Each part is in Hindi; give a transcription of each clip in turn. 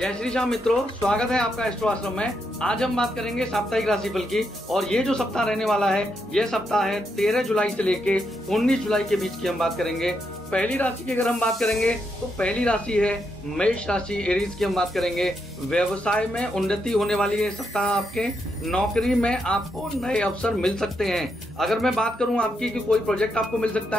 जय श्री श्याम मित्रों स्वागत है आपका एस्ट्रो आश्रम में। आज हम बात करेंगे साप्ताहिक राशिफल की, और ये जो सप्ताह रहने वाला है, ये सप्ताह है तेरह जुलाई से लेके उन्नीस जुलाई के बीच की हम बात करेंगे। पहली राशि की अगर हम बात करेंगे तो पहली राशि है मेष राशि, एरीज की हम बात करेंगे। व्यवसाय में उन्नति होने वाली है सप्ताह आपके, नौकरी में आपको नए अवसर मिल सकते हैं। अगर मैं बात करूँ आपकी कि कोई प्रोजेक्ट आपको मिल सकता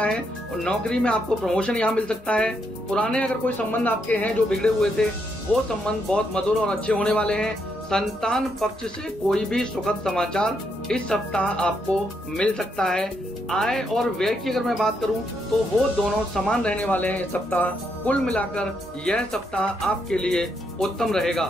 है, और नौकरी में आपको प्रमोशन यहाँ मिल सकता है, पुराने अगर कोई संबंध आपके हैं जो बिगड़े हुए थे, वो संबंध बहुत मधुर और अच्छे होने वाले हैं। संतान पक्ष से कोई भी सुखद समाचार इस सप्ताह आपको मिल सकता है। आय और व्यय की अगर मैं बात करूँ तो वो दोनों समान रहने वाले हैं इस सप्ताह। कुल मिलाकर यह सप्ताह आपके लिए उत्तम रहेगा।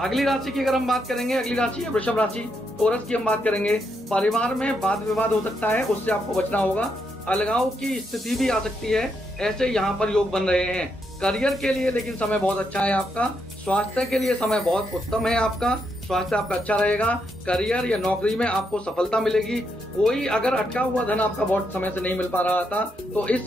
अगली राशि की अगर हम बात करेंगे, अगली राशि है वृषभ राशि। टोरस की हम बात करेंगे। परिवार में वाद विवाद हो सकता है, उससे आपको बचना होगा। अलगाव की स्थिति भी आ सकती है, ऐसे यहाँ पर योग बन रहे हैं। करियर के लिए, लेकिन समय बहुत अच्छा है आपका। स्वास्थ्य के लिए समय बहुत उत्तम है आपका। स्वास्थ्य आपका अच्छा रहेगा। करियर या नौकरी में आपको सफलता मिलेगी। कोई अगर अटका हुआ धन आपका बहुत समय से नहीं मिल पा रहा था तो इस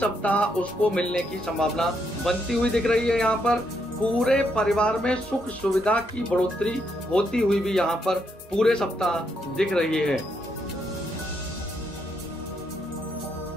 सप्ताह उसको मिलने की संभावना बनती हुई दिख रही है यहाँ पर। पूरे परिवार में सुख सुविधा की बढ़ोतरी होती हुई भी यहाँ पर पूरे सप्ताह दिख रही है।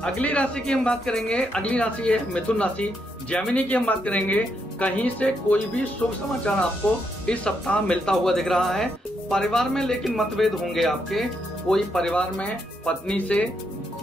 अगली राशि की हम बात करेंगे। अगली राशि है मिथुन राशि। जैमिनी की हम बात करेंगे कहीं से कोई भी शुभ समाचार आपको इस सप्ताह मिलता हुआ दिख रहा है। परिवार में लेकिन मतभेद होंगे आपके। कोई परिवार में पत्नी से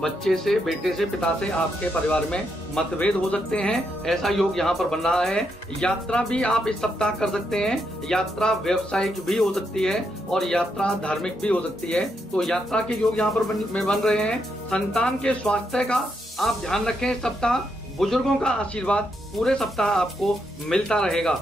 बच्चे से बेटे से पिता से आपके परिवार में मतभेद हो सकते हैं। ऐसा योग यहाँ पर बन रहा है। यात्रा भी आप इस सप्ताह कर सकते हैं। यात्रा व्यवसायिक भी हो सकती है और यात्रा धार्मिक भी हो सकती है। तो यात्रा के योग यहाँ पर बन, में बन रहे हैं। संतान के स्वास्थ्य का आप ध्यान रखें, सप्ताह बुज़ुर्गों का आशीर्वाद पूरे सप्ताह आपको मिलता रहेगा।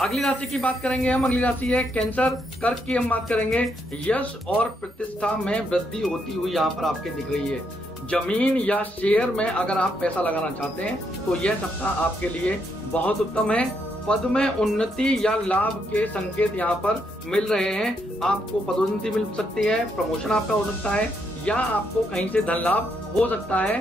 अगली राशि की बात करेंगे हम। अगली राशि है कैंसर, कर्क की हम बात करेंगे। यश और प्रतिष्ठा में वृद्धि होती हुई यहाँ पर आपके दिख रही है। ज़मीन या शेयर में अगर आप पैसा लगाना चाहते हैं तो यह सप्ताह आपके लिए बहुत उत्तम है। पद में उन्नति या लाभ के संकेत यहाँ पर मिल रहे हैं। आपको पदोन्नति मिल सकती है, प्रमोशन आपका हो सकता है। या आपको कहीं से धन लाभ हो सकता है,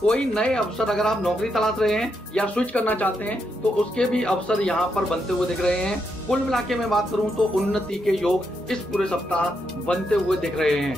कोई नए अवसर अगर आप नौकरी तलाश रहे हैं या स्विच करना चाहते हैं तो उसके भी अवसर यहाँ पर बनते हुए दिख रहे हैं। कुल मिला के मैं बात करूँ तो उन्नति के योग इस पूरे सप्ताह बनते हुए दिख रहे हैं।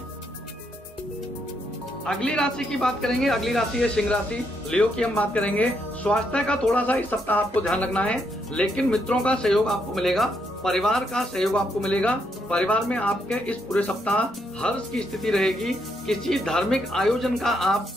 अगली राशि की बात करेंगे, अगली राशि है सिंह राशि। लियो की हम बात करेंगे। स्वास्थ्य का थोड़ा सा इस सप्ताह आपको ध्यान रखना है, लेकिन मित्रों का सहयोग आपको मिलेगा। परिवार का सहयोग आपको मिलेगा। परिवार में आपके इस पूरे सप्ताह हर्ष की स्थिति रहेगी। किसी धार्मिक आयोजन का आप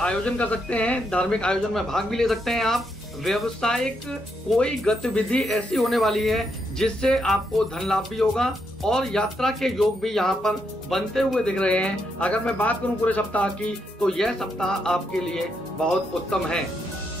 आयोजन कर सकते हैं। धार्मिक आयोजन में भाग भी ले सकते हैं आप। व्यवसायिक कोई गतिविधि ऐसी होने वाली है जिससे आपको धन लाभ भी होगा और यात्रा के योग भी यहाँ पर बनते हुए दिख रहे हैं। अगर मैं बात करूँ पूरे सप्ताह की तो यह सप्ताह आपके लिए बहुत उत्तम है।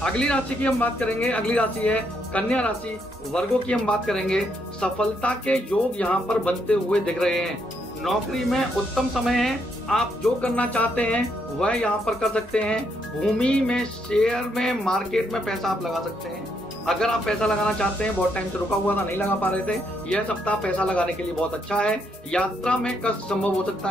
अगली राशि की हम बात करेंगे, अगली राशि है कन्या राशि। वर्गों की हम बात करेंगे, सफलता के योग यहाँ पर बनते हुए दिख रहे हैं। नौकरी में उत्तम समय है, आप जो करना चाहते हैं, वह यहाँ पर कर सकते हैं। भूमि में, शेयर में, मार्केट में पैसा आप लगा सकते हैं। अगर आप पैसा लगाना चाहते हैं, बहुत टाइम से रुका हुआ था, नहीं लगा पा रहे थे, यह सप्ताह पैसा लगाने के लिए बहुत अच्छा है। यात्रा में कष्ट संभव हो सकता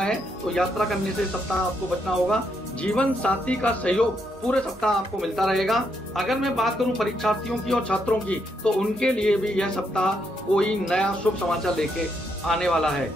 है तो यात्रा करने से सप्ताह आपको बचना होगा। जीवन साथी का सहयोग पूरे सप्ताह आपको मिलता रहेगा। अगर मैं बात करूँ परीक्षार्थियों की और छात्रों की तो उनके लिए भी यह सप्ताह कोई नया शुभ समाचार लेके आने वाला है।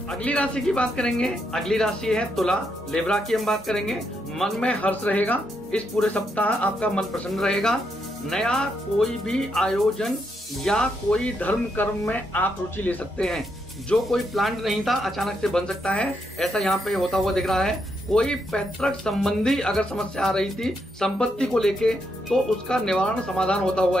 अगली राशि की बात करेंगे। अगली राशि है तुला। लेबरा की हम बात करेंगे। मन में हर्ष रहेगा। इस पूरे सप्ताह आपका मन प्रसन्न रहेगा। नया कोई भी आयोजन या कोई धर्म कर्म में आप रुचि ले सकते हैं। जो कोई प्लांट नहीं था, अचानक से बन सकता है। ऐसा यहाँ पे होता हुआ दिख रहा है। कोई पैतृक संबंधी अगर समस्या आ रही थी, संपत्ति को लेके तो उसका निवारण समाधान होता हुआ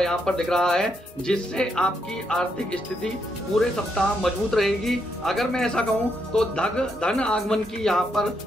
यहाँ पर दिख रहा है, जिससे आपकी आर्थिक स्थिति पूरे सप्ताह मज़बूत रहेगी। अगर मैं ऐसा कहूँ तो धग, धन आगमन की यहाँ पर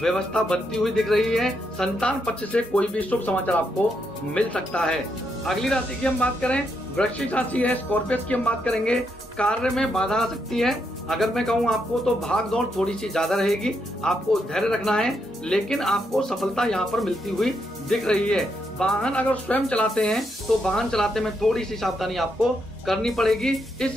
व्यवस्था बनती हुई दिख रही है। संतान पक्ष से कोई भी शुभ समाचार आपको मिल सकता है। अगली राशि की हम बात करें, वृश्चिक राशि है स्कॉर्पियस की हम बात करेंगे। कार्य में बाधा आ सकती है। अगर मैं कहूँ आपको तो भाग दौड़ थोड़ी सी ज़्यादा रहेगी, आपको धैर्य रखना है, लेकिन आपको सफलता यहाँ पर मिलती हुई दिख रही है। वाहन अगर स्वयं चलाते हैं तो वाहन चलाते में थोड़ी सी सावधानी आपको करनी पड़ेगी। इस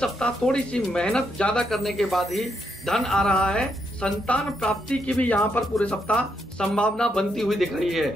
सप्ताह थोड़ी सी मेहनत ज़्यादा करने के बाद ही धन आ रहा है। संतान प्राप्ति की भी यहाँ पर पूरे सप्ताह संभावना बनती हुई दिख रही है।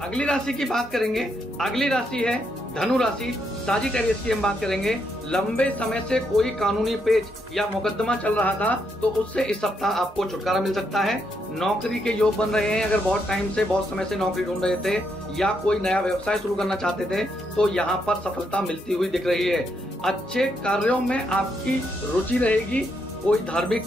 अगली राशि की बात करेंगे। अगली राशि है धनु राशि। साजिटेरियस की हम बात करेंगे। लंबे समय से कोई कानूनी पेच या मुकदमा चल रहा था तो उससे इस सप्ताह आपको छुटकारा मिल सकता है। नौकरी के योग बन रहे हैं। अगर बहुत टाइम से, बहुत समय से नौकरी ढूंढ रहे थे या कोई नया व्यवसाय शुरू करना चाहते थे तो यहाँ पर सफलता मिलती हुई दिख रही है। अच्छे कार्यों में आपकी रुचि रहेगी। कोई धार्मिक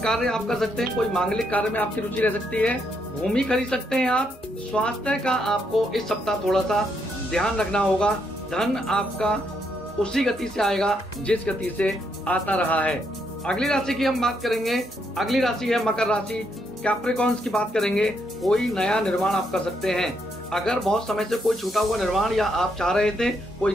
कार्य आप कर सकते हैं, कोई मांगलिक कार्य में आपकी रुचि रह सकती है। भूमि खरीद सकते हैं आप। स्वास्थ्य का आपको इस सप्ताह थोड़ा सा ध्यान रखना होगा। धन आपका उसी गति से आएगा, जिस गति से आता रहा है। अगली राशि की हम बात करेंगे। अगली राशि है मकर राशि। कैप्रिकॉन्स की बात करेंगे। कोई नया निर्माण आप कर सकते हैं। अगर बहुत समय से कोई छूटा हुआ निर्माण या आप चाह रहे थे कोई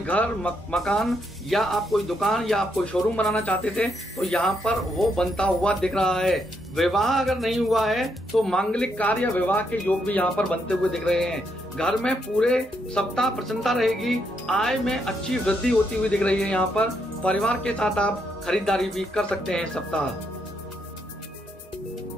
घर मक, मकान या आप कोई दुकान या आप कोई शोरूम बनाना चाहते थे तो यहाँ पर वो बनता हुआ दिख रहा है। विवाह अगर नहीं हुआ है तो मांगलिक कार्य विवाह के योग भी यहाँ पर बनते हुए दिख रहे हैं। घर में पूरे सप्ताह प्रसन्नता रहेगी आय में अच्छी वृद्धि होती हुई दिख रही है यहाँ पर। परिवार के साथ आप खरीदारी भी कर सकते हैं सप्ताह।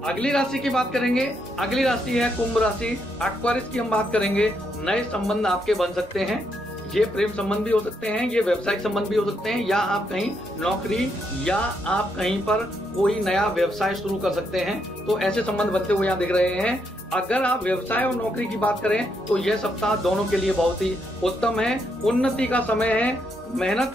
अगली राशि की बात करेंगे। अगली राशि है कुंभ राशि। एक्वारिस की हम बात करेंगे। नए संबंध आपके बन सकते हैं। ये प्रेम संबंध भी हो सकते हैं, ये व्यवसायिक संबंध भी हो सकते हैं, या आप कहीं नौकरी, या आप कहीं पर कोई नया व्यवसाय शुरू कर सकते हैं। तो ऐसे संबंध बनते हुए यहाँ दिख रहे हैं। अगर आप व्यवसाय और नौकरी की बात करें तो यह सप्ताह दोनों के लिए बहुत ही उत्तम है। उन्नति का समय है। मेहनत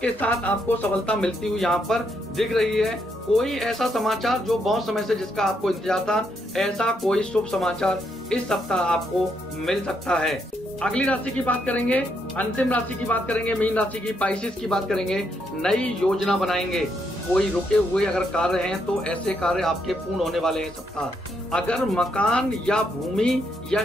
के साथ आपको सफलता मिलती हुई यहाँ पर दिख रही है। कोई ऐसा समाचार जो बहुत समय से जिसका आपको इंतज़ार था, ऐसा कोई शुभ समाचार इस सप्ताह आपको मिल सकता है। अगली राशि की बात करेंगे, अंतिम राशि की बात करेंगे, मीन राशि की पाइसिस की बात करेंगे, नई योजना बनाएँगे। कोई रुके हुए अगर कार्य हैं तो ऐसे कार्य आपके पूर्ण होने वाले हैं सप्ताह। अगर मकान या भूमि या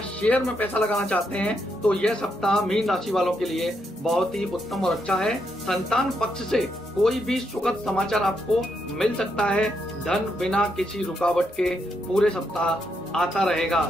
शेयर में पैसा लगाना चाहते हैं तो यह सप्ताह मीन राशि वालों के लिए बहुत ही उत्तम और अच्छा है। संतान पक्ष से कोई भी सुखद समाचार आपको मिल सकता है। धन बिना किसी रुकावट के पूरे सप्ताह आता रहेगा।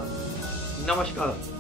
नमस्कार।